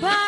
Bye.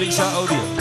Alicia Audio.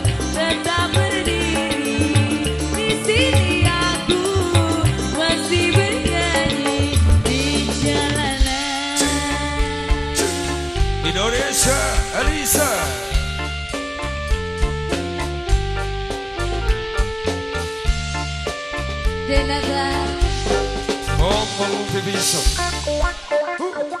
the bishop. Ooh.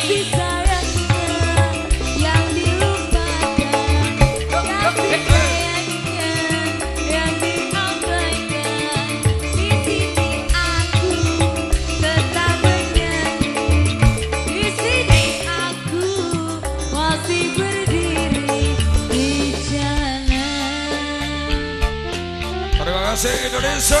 José Indonesia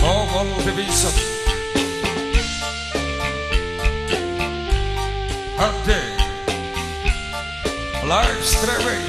Tombol Divisa Até Live streaming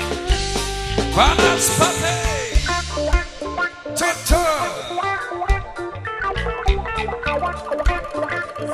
Panas Panas.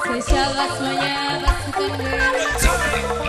Fechava, sonhava, se também.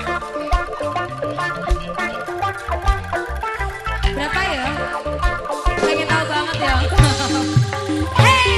Hey,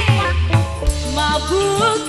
mabuk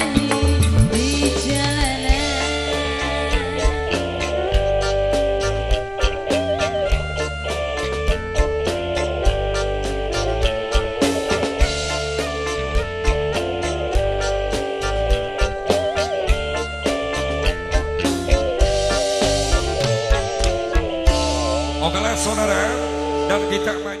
dan kita maju